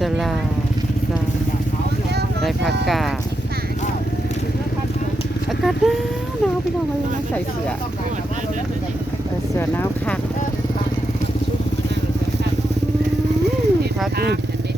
ตลาดจ้าได้ผักกาดอากาศหนาวหนาวพี่น้องเลยนะใส่เสื้อเออเสื้อหนาวคักอืมคักนี่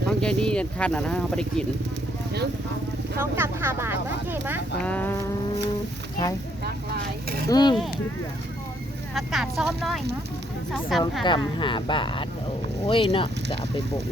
ห้องใจดีคันอะนะเขาไม่ได้กินสองกับห้าบาทนะเจ๊มะปลาใช่อืมอากาศซ้อมน้อยมะสองสกัอบงห้ากำบาทหาบาท โอ้ยเนาะจะเอาไปบ่ง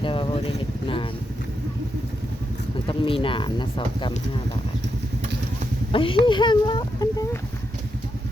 แต่ว่าบ่ได้เห็ดนาน มันต้องมีนานนะสองกำห้าบาทเอ้ยหางแล้วอันเด้อ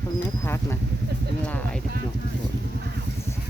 ตรงนี้พักนะเป็นลายเด็กน้อง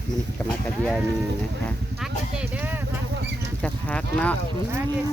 มันกำมากระเดียนีนะคะพักเจ๊เด้อจะพักเนาะกำมาเลย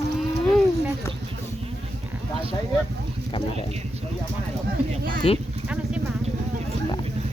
หึเอามาสิมา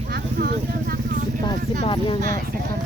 พักพอพักพอสิบบาทสิบบาทยังไงสักกัน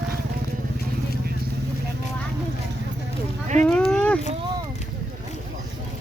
เออ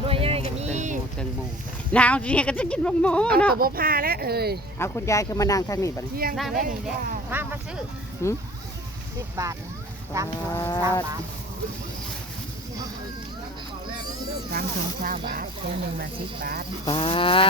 ด้วยยัยก็มีแตงโมแตงโมหนาวสิก็จะกินแตงโมเอาเนาะกระบอกผ้าแล้วเอ้ยเอาคุณยายคือมานั่งข้างนี้บัดนี้เที่ยงนั่งได้ดีเด้มามาซื้อหึสิบบาทสามถุงสามบาทสามถุงเช้าบาทถุงหนึ่งมาสิบบาทบา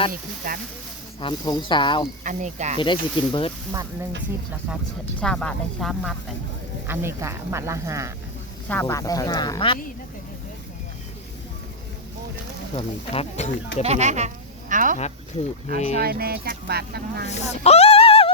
อันทนี้คือกัน สามถุงสาวอันนี้กะจะได้สิกินเบิร์ดมัดหนึ่งสิบนะคะชาบาทได้สามมัดอันอันนี้กะมัดละห้า ชาบาทได้ห้ามัดส่วนพักถือจะเป็นอะไรเอาพักถือแฮเอาซอยงแน่จักบาทตั้งนานโอ้ย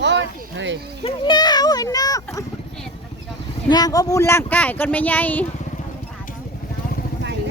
โอ้ยเฮ้ยหนาวอะเนาะยางก็บุญร่างกายก่อนไม่ใหญ่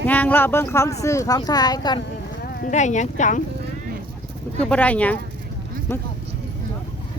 ยางรอเบิ่งของซื้อของขายก่อนมันได้หยังจังมันคือบ่ได้หยังมัน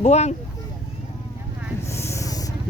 บวง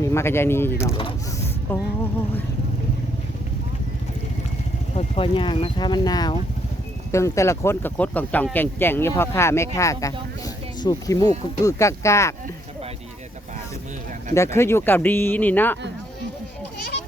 นี่มากระยายนี้พี่น้องโอ้ยค่อยๆย่างนะคะ มันหนาวตึงแต่ละคนกับคดกล่องจ่องแก่งแจ่งเนี่ยพ่อค้าแม่ค้ากะสูบขี้มูกก็คือกากากสบายดีเด้อสบายด้วยมือกันๆเดี๋ยวคืออยู่เกาหลีนี่เนาะ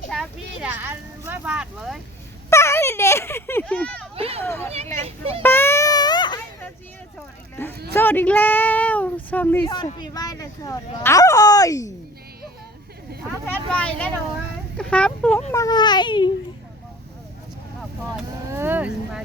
ชาพี่น่ะอันว่าบาทเว้ยตายเด็ป้าโสดอีกแล้วช่วงนี้โสดปีใบเลยสดเอาโอ้ย เอาแพทย์ไวแล้วหนูครับผมมาไง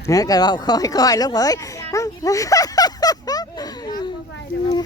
เฮ้ยกันเราค่อยๆแล้วเว้ย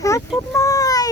ครับผมหน่อย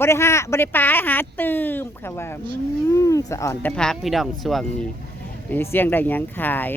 บริหาบริปลายหาตืมค่ะว่าอืมสะอ่อนแต่พักพี่ดองช่วงนี้นี่เสียงได้หยังขาย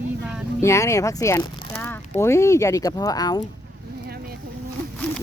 มีบานหยังเนี่ยพักเสียนจ้าโอ้ยอย่าดีกับพ่อเอา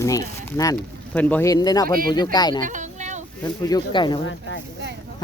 นี่นั่นเพิ่นบ่เห็นเด้อเนาะเพิ่นผู้อยู่ใกล้นะ เพิ่นผู้อยู่ใกล้นะเพิ่น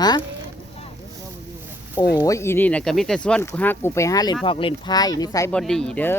ฮะโอ้ยอีนี่น่ะก็มีแต่ส่วนหากูไปหาเล่นพอกเล่นไพ่นิสัยบ่ดีเด้อ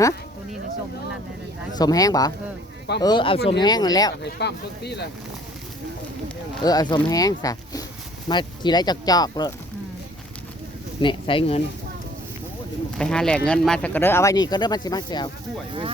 ฮะตัวนี้ในส้มนั่นเลยนะสมแห้งบ่เออเอาสมแห้งนั่นแล้วให้ปั้มทุกที่เลยเออเอาสมแห้งซะมาขี่ไรจอกๆเลยเนี่ยใส่เงิน ไปหาแหลกเงินมาสักกระเด้อเอาไว้นี่ก็เด้อมันสิมาเสียวกล้วยเว้ย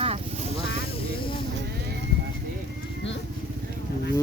อื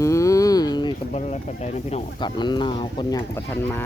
ม นี่ก็บรปัจจัยนะพี่น้องอากาศมันหนาวคนอยางกับประทันมา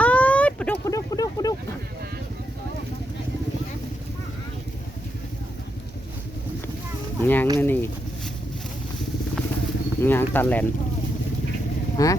อ้ายปลาดุกปลาดุกปลาดุกปลาดุกยางนี่นี่ยางตาแหลนฮะ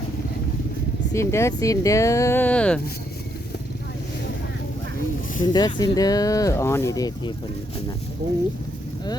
ซินเดอร์ซินเดอร์ซินเดอร์ซินเดอร์อ๋อนี่เด็ที่เป็นอันนั้น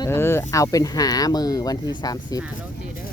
เออเอาเป็นหามือวันที่สามสิบหาโรตีได้เลย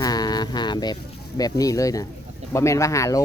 หาหาแบบแบบนี้เลยนะบ่แม่นว่าหาโล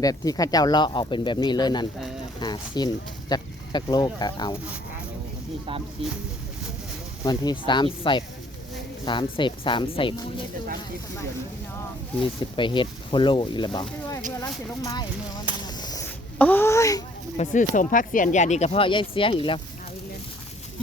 แบบที่เข้าเจ้าเลาะออกเป็นแบบนี้เลยนั่นหาสิ้นจักจักโลก็เอา ที่สามสิบวันที่สามสิบสามสิบสามสิบมีสิบไปเฮ็ดโพโลอีกแล้วบ่เพื่อเราสิลงไม้เมื่อวันนั้นน่ะโอ้ยไปซื้อสมพักเสียนยาดีกระเพาะยายเสียงอีกแล้วเอาอีกเลย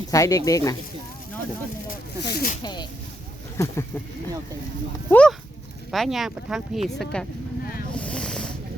ใช้เด็กๆนะ วู้ป้ายางประทางพีสกัด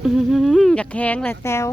อื้อหืออยากแข็งเลยแซว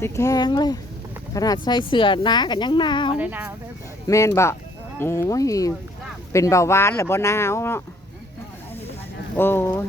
สิแข็งเลย ขนาดใส่เสื้อหนากันยังหนาวได้นาวได้แม่นบ่โอ้ยเป็นเบาหวานแหละบ่หนาวเนาะโอ้ย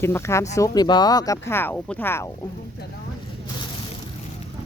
กินมะขามซุปนี่บ่กับข้าวผู้เฒ่า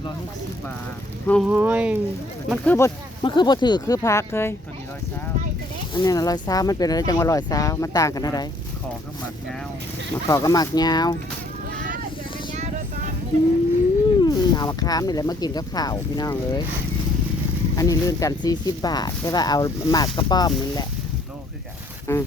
ร้อยหกสิบบาทโอ้ยมันคือบ่มันคือบ่ถือคือพักเคยตัวนี้ร้อยเช้า ออันนี้นะรอยซ้ามันเป็นอะไรจังหวะรอยซ้ามันต่างกันอะไรขอข้าวหมักเงามาขอก็หมักยาวอืมเอามาค้ามนี่แหละมากินกับข้าวพี่น้องเอ้ยอันนี้ลื่นกันสี่สิบบาทใช่ป่ะเอาหมากกระป้อมนั่นแหละโลคือกันอะ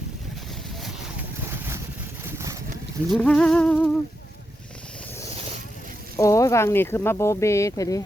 โอ้ยวางนี่คือมาโบเบเท่านี้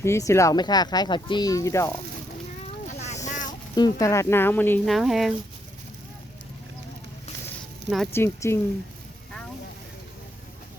พี่สิหลอกไหม่ค่ะคล้ายเขาวจี้อยู่ดอกตลาดดาว อืมตลาดหนาวมันนี่หนาวแห้งหนาวจริง เอา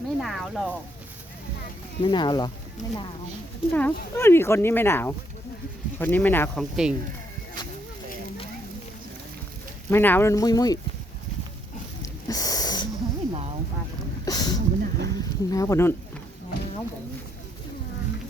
ไม่หนาวหรอก ๆ ไม่หนาวเหรอไม่หนาวหนาวเออนี่คนนี้ไม่หนาว คนนี้ไม่หนาวของจริง ไม่หนาวเลยมุ้ยมุ้ยไม่หนาวปะหนาวกว่านั้นหนาว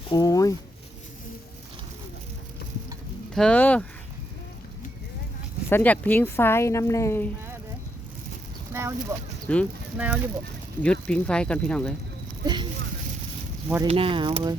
โอ้ย เธอ ฉันอยากพิงไฟน้ำแน่หนาวอยู่บ่หืมหนาวอยู่บ่หยุดพิงไฟก่อนพี่น้องเลยบอได้หนาวเลย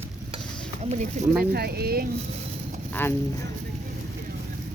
เอามือนี้ขึ้นมัไปนขายเองอัน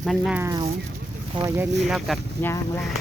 มันหนาวเพราะว่ายายนี่เรากัดยางลาก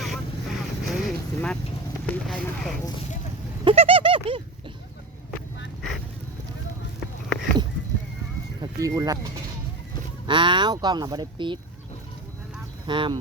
เฮ้ยสิมัดพิงไฟน้ำโตขจีอุลัดอ้าวกล้องน่ะบ่ได้ปิด ห้าม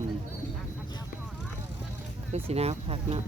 คือสีหนาวคักเนาะ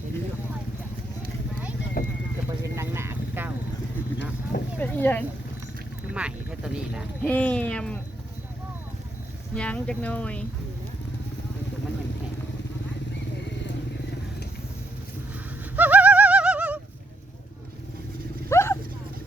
เห็นอยู่จะไปเห็นนางหนาคือเก้าเนาะเป็นอีหยังคือใหม่แค่ตัวนี้นะแฮมยังจักหน่อยคือมันแหม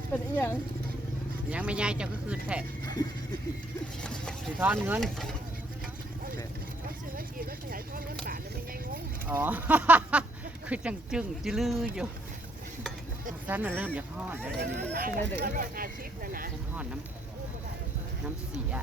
เป็นอีหยังๆยังไม่ย้ายเจ้าก็คือแท้สิทอนเงิน อ๋อ คือจังจึงจืลืออยู่ท่านน่ะเริ่มจากห้อนแล้วเลยนี่เป็นอะไรเด้อฉันห่อนน้ำน้ำเสีย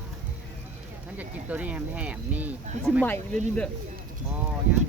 ฉันจะกินตัวนี้แหมๆนี่มันสิใหม่เลยนี่เด้อบ่ยัง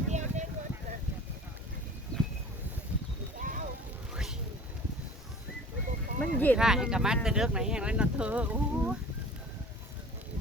มันเย็นค่ะอีกกับมัดแต่เลือกไหนแห้งแล้วเนาะเธอโอ้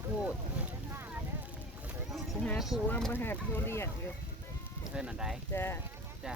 โคตรสิหาผัวมาหาผัวเลี้ยงอยู่ เธอหน่อยได้จ้ะจ้ะ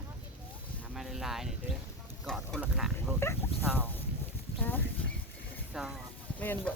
หามาละลายหน่อยเด้อกอดคนละขางรถซองฮะซองแม่นบ่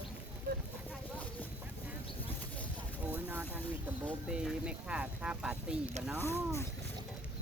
โอ้ยนอนทางนี้กับโบเบแม่ค่าค่าปาร์ตี้บ่เนาะ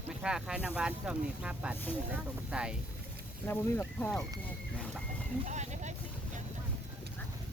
แม่ค่าค่ายน้ำหวานช่วงนี้ค่าปาร์ตี้และสงสัยเราบ่มีบักข้าวแม่นบัก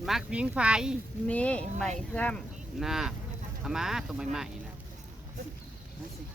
มักพิงไฟนี่ใหม่ซ้น่าเอามาตัวใหม่ๆนะมันส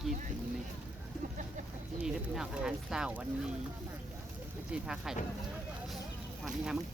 กีดเป็นนี่ที่ได้พี่น้องอาหารเช้าวันนี้จีทาไข่วันนี้ฮะมึง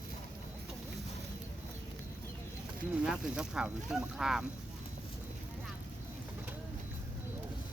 อืมน่ากินกับข้าวนี่คือมะขามำ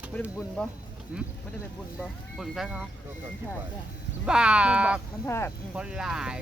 บ่ได้ไปบุญบ่หืมบ่ได้ไปบุญบ่บนใช่ครับมันพลาดจ้ะบ้ามันพลาดอืมคนหลาย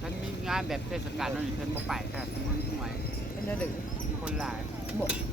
ฉันมีงานแบบเทศกาลนั่นฉันบ่ไปค่ะฉันไม่ไหวเป็นอะไรเด้อมีคนหลายบ่รถติด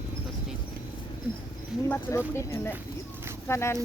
มันมัดรถติดนั่นแหละคันอัน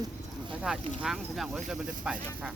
พระธาตุอิมพังพี่น้องว่าจะไม่ได้ไปจ้ะค่ะ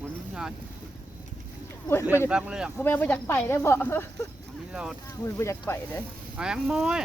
วันนี้งานบ่เรื่องบางเรื่องบ่แม่นบ่อยากไปได้บ่มีรถบ่บ่อยากไปเด้เอายังมวย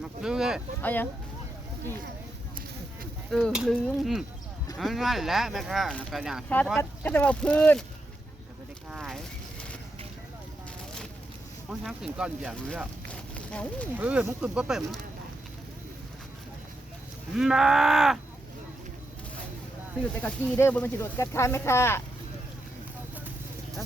มาซื้อเลยเอายังเออลืมอืมเอาง่ายแหล้วแม่ค่ะนะกระดาษคาดก็ก็จะว่าพื้นจะไปได้ขายโอ้ยทั้งกึ่งก้อนอย่างนี้อะเอ้า เออมึงกึ่งก็เป็นมาซื้อแต่กะจีเด้อบ่แมันสิรถกัดค้าแม่ค่ะ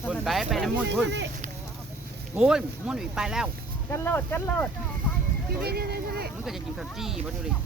คนไปไปน้ำมุ่นพุ่นพุ่นมุ่นอีกไปแล้ว กันโลดกันโลดมึงก็จะกินข้าวจี้บ่ทุเรศ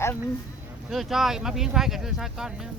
อันเธอชอยมาพิงไฟกับเธอชอยก้อนหนึง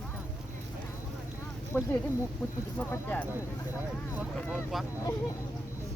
บ่ซื้อที่บุกบุกบุกบ่ประจาน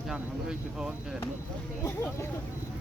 โคตรโคตรกว่าย่างทำให้สิโพสเจอมึง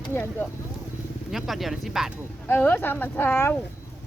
อหยังก็ยังก่อนเดียวนะสิบบาทถูกเออสามบาทเช้า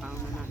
เอานั่น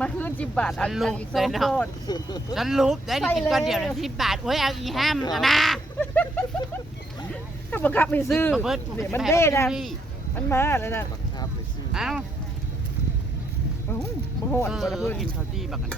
มาคืน10บาทสรุปอีกเลยเนาะก้อนๆสรุปได้ได้กินก่อนเดียวนะสิบบาทโอ้ยเอาอีห้ามเอามาถ้าบังคับให้ซื้อมาเบิดเดี๋ยวมันเด้นะมันมาแล้วนั่นเอ้าโอ้โหบ่โหดเอบ่ละอเพิ่นกินข้าวจี้บักกัน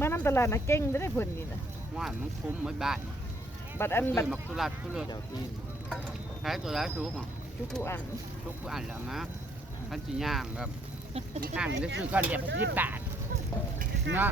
มาน้ำตลาดนะเก่งได้เพิ่นนี่นะว่ามันคุ้มไว้บ้าน บัดอันบับัตดรมักตุลาตุเลือเดี๋ยวกินใช้ตัวแล้วทุกอะทุกๆอันทุกอันแล้วนะมันจีย่างแบบมีอ่างได้ซื้อก้อนเดียวพันสิบบาทเนาะ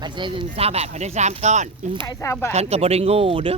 พันสิบสามบาทพันได้สามก้อนอืมขายซาวบะฉันก็บริโง่เด้อ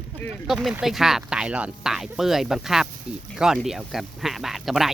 ก็เป็นไปไตฆ่าตายหลอนตายเปื่อยบังคับอีกก้อนเดียวกับห้าบาทกับไร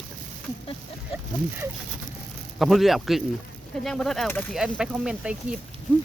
ก็เพื่อเอากินคันยังบ่ทันเอาก็สิอันไปคอมเมนต์ใต้คลิป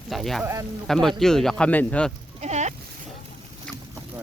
ใจยากเอาอันลูกท่านบอกจื้ออย่าคอมเมนต์เถอะร้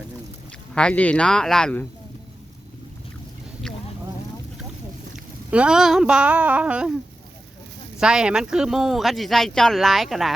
อยหนึ่งขายดีเนาะร้านเออบอใส่ให้มันคือหมูกันสิใส่จอนหลายก็ได้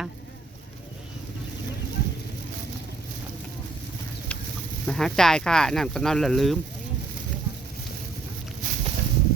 มาหาจ่ายค่ะนั่นก็นอนละลืม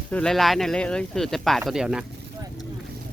ซื้อหลายๆในเลยเอ้ยซื้อแต่ป่าตัวเดียวนะ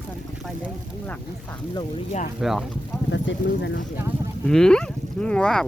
ฉันไปเลยข้างหลังสามโลหรือยังเหรอแต่เซ็ตมือกันเนาะเสียหืมหืมว้าว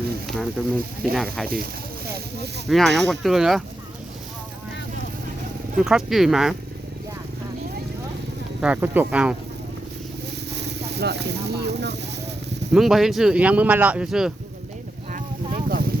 อืมมันจะมีปีหน้าก็ขายดีปีหน้ายังกดเตือนเหรอมันคัดกี่หมาแต่ก็จกเอาเลาะเป็นหิวเนาะมึงบ่เห็นซื้ออีหยังมึงมาเลาะซื้อ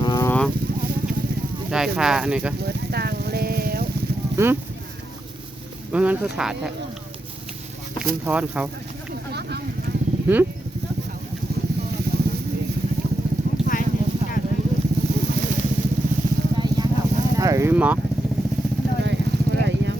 อ๋อได้ค่ะอันนี้ก็เมื่อตังแล้วอืมมันมันคือขาดแท้มันทอนเขาหืม ไอ้หมออะไรยัง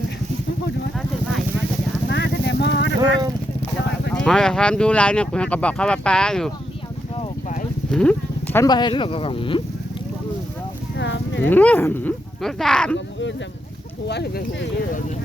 มาท่านไหนมอนะมาทำดูไลน์เนี่ยกูก็บอกเขาว่าป้าอยู่ไปหืมฉันบ่เห็นหรอกก็หืมน้ำหืเนี่ยมมาตามหัวถึงหูเยอะนี่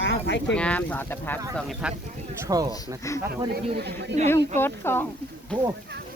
อ้าวไปเก่งงามสอแต่พักสองให้พักโชคนะครับคนยืนลืมกดของสายกอดที่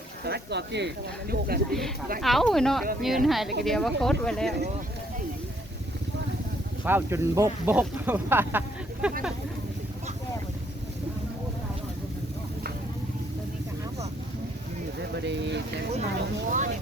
เอาเนาะยืนหายเลยก็เดียวว่าโคตรไว้แล้วข้าวจนบกบกว่าบดี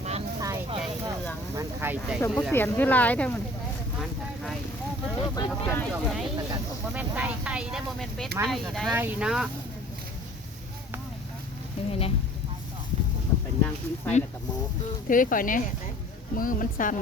มันไข่ใจเหลืองมันไข่ใจสมบูรเสียนคือลายแท้มันมันไข่มันเขาเปลี่ยนช่วงนี้สกัดโมเมนต์ไก่ไข่ได้โมเมนต์เป็ดมันไข่กับได้ไข่เนาะนี่ไงเนี่ยเป็นนางกินไฟแล้วกับโมถือข่อยเนี่ยมือมันสั่น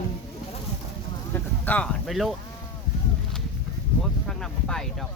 แล้วก็กอดไปโลดโอ้ยข้างหน้าบ่ไปดอก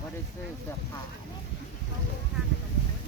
ว่าได้ซื้อเสื้อผ้า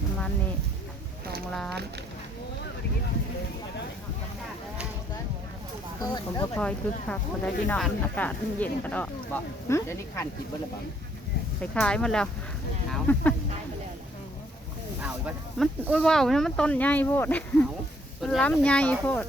ประมาณนี้สองล้านผมก็คอยคึกคักพอได้ที่นอนอากาศมันเย็นกระดอกบอกหึเดี๋ยวนี้ขันกินบ่ละบ่ใส่ขายหมาแล้วเอาเอาอีกบ่มันอุ้ยว้าวมันต้นใหญ่โพดเอามันล้ำใหญ่โพด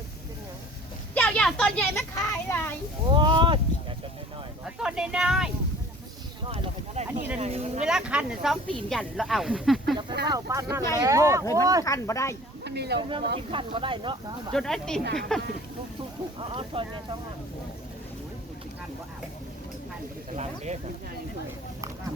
เจ้าอย่าต้นใหญ่มาขายไรโอ้ยต้นน้อยๆอันนี้นั่นเวลาคันน่ะสองตีนยันแล้วเอาจะไปเล่าบ้านนั่นใหญ่แล้วโพดเฮ้ยมันคันบ่ได้อันนี้เราเมื่อกินคันก็ได้เนาะจนไอ้ตีนเอาเอาซอยเมียต้อง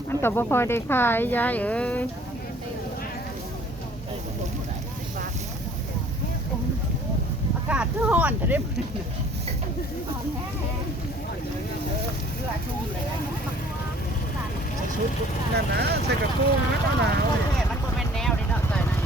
มันก็บ่ค่อยได้ขายยายเอ้ย อา กาศคือร้อนแต่ได้นั่นนะใส่กระโปรงนะต้งหนาวแค่มันบ่แม่นแนวนี่เนาะใส่นั่น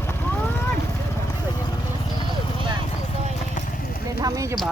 เล่นทำนี่จะบ่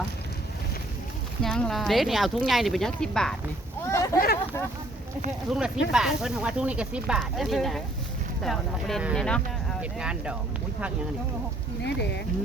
ยังลายเด็นี่เอาถุงใหญ่นี่เป็นยัง10บาทนี่ถุงละ10บาทเพิ่นบอกว่าถุงนี้ก็10บาทอันนี้นะแต่มันเล่นเนี่ยเนาะ งานดอกอุ้ยพักยังอันนี้นี่เด็กอื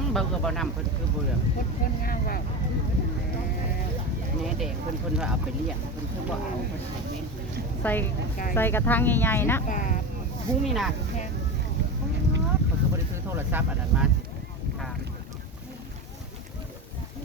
มเบิ่งก็บ่นำเพิ่นคือบ่เหลืองคนงานว่าแหน่แดงเพิ่นเพิ่นว่าเอาไปเลี้ยงเพิ่นคือบ่เอาเพิ่นให้เล่นใส่ใส่กระถางใหญ่ๆนะถุงนี่นะเขาคือบ่ได้ซื้อโทรศัพท์อันนั้นมาสิถาม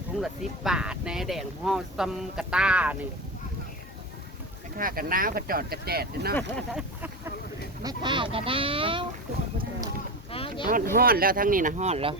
ถุงละ10บาทแหน่แดงห่อซำกะตานี่แม่ค้ากันหนาวกระจอดกระแจดนี่เนาะ ไม่ค่ากระดาว ฮ้อนฮ้อนแล้วทั้งนี้นะฮ้อนแล้ว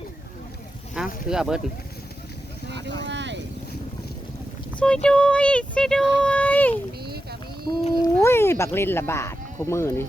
เอ้าคือเอาเบิดช่วยด้วยช่วยด้วยโอ้ยบักเล่นละบาทคู่มือนี่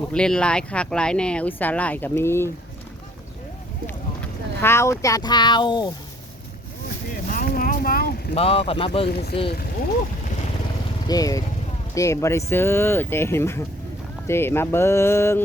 บักเล่นหลายคักหลายแน่อุตสาหลายก็มีเทาจะเทาเมาเมาเมาบอก่อนมาเบิ่งซื่อๆเจ๊เจเจบริซื้อเจมาเจมาเบิง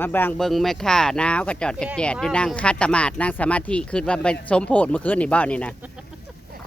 มาบางเบิงแม่ค้าหนาวกระจอดกระแจดอยู่นั่งคาตมาดนั่งสมาธิคืดว่าไปสมโพธเมื่อคืนนี่บ่นี่นะ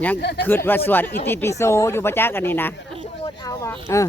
ยังคืดว่าสวดอิติปิโสอยู่ประจักอันนี้นะสมุดเอาบ่เออ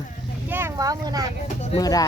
แจ้งบ่มือนั้นเมื่อไร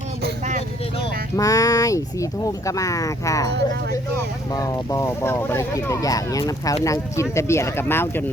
มือบุญบ้านนี่นะไม่สี่ทุ่มก็มาค่ะเออเราไอ้เจ้บอบอบอบริกินตัวอย่างยังน้ำเขานางกินแต่เบียร์แล้วก็เมาจน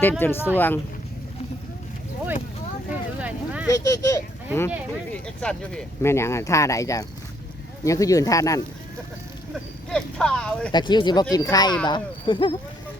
เต้นจนสวงเจ๊เจ๊เจ๊ หืมพี่พี่เอ็กซันอยู่พี่แม่นหยังอะท่าใดจ้ะยังคือยืนท่านั่น เก๊กข่าวเลยตะคริวสิบ่กินไข่บ่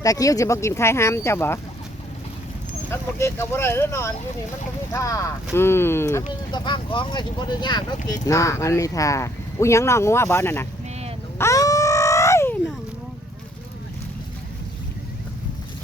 ตะคริวสิบ่กินไข่ห้ามเจ้าบ่ ท่านบอกเก๊กกับอะไรแล้วนอนอยู่นี่มันบ่มีท่าอืมถ้ามีสะพังของไอ้ที่บ่ได้ยากเนาะเก๊กเนาะมันมีท่าอุ้ยยังน้องงัวบ่นั่นน่ะแม่นอ้ายน้องงัว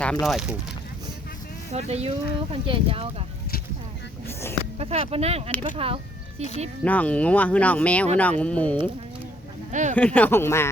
สามร้อยผูกรถอายุคันเจจะเอากะ ปลาขาวปลานั่งอันนี้ปลาขาวสี่สิบน้องงัวคือน้องแมวคือน้องหมูเออน้องหมา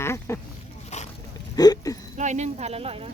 ร้อยหนึ่งพันละร้อยละ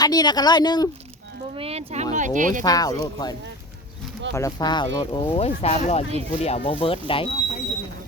อันนี้น่ะก็ร้อยหนึงโบแมนช้างร้อยเจโอ้ยจะฟ้าวโลดคอยพอละฟ้าวโลดโอ้ยสามร้อยกินผู้เดียวบ่เบิดได้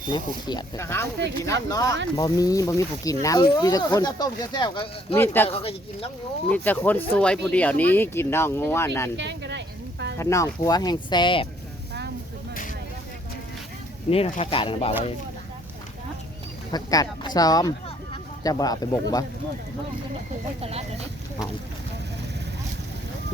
นี่ผู้เขียดจะหาผู้กินน้ำเนาะบ่มีบ่มีผู้กินน้ำมีแต่คนจะต้มแซ่บๆก็มีแต่เขาก็จะกินน้ำอยู่มีแต่คนสวยผู้เดียวนี้กินน้องงัวนั่นแกงก็ได้อันนี้ปลาถ้าน้องผัวแห้งแซ่บ ปลาหมึกขึ้นมาหน่อย นี่เราผักกาดนะบอกไว้ผักกาดซ้อม จะบ่เอาไปบ่งบ่หอม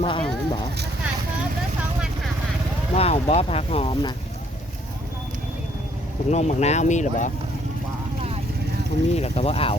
บ่เอาบ่ายเพิ่มแล้วสอาบาทบ่เอาบ่ผักหอมนะผักนมผักนาวมีหรือบ่มีแล้วก็บ่เอา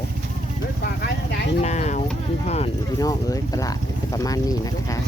เฮ้ยปลาขายไหนาวที่ห่อนพี่น้องเอ้ยตลาดจะประมาณนี้นะคะ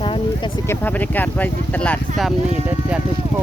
ช้านี้ก็สิเก็บภาพบรรยากาศไว้ที่ตลาดซ้ำนี่เด้อจ้าทุกค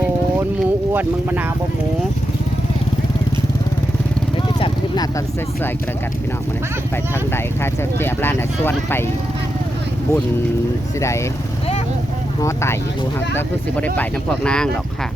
นหมูอ้วนมึงมะนาวบ่หมูเดี๋ยวจะจับคลิปหน้าตอนสวยๆกันแล้วกันพี่น้องมันจะไปทางใดค่ะจะเจียบร้านน่ะส่วนไปบุญสิใดฮอไต่ดูครับก็คือสิบ่ได้ไปน้ำพวกนางหรอกค่ะ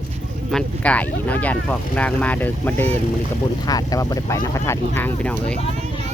มันไก่เนาะยันพวกนางมาเดินมาเดินมือนี้กระบุญธาตุแต่ว่าบ่ได้ไปนะพระธาตุหิงหางพี่น้องเอ้ย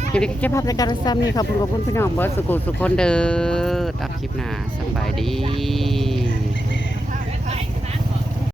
คลิปนี้ก็เก็บภาพรายการซ้ำนี่ขอบคุณขอบคุณพี่น้องเบิร์ดสุกุลสุคนเด้อ ตับคลิปหน้าสบายดี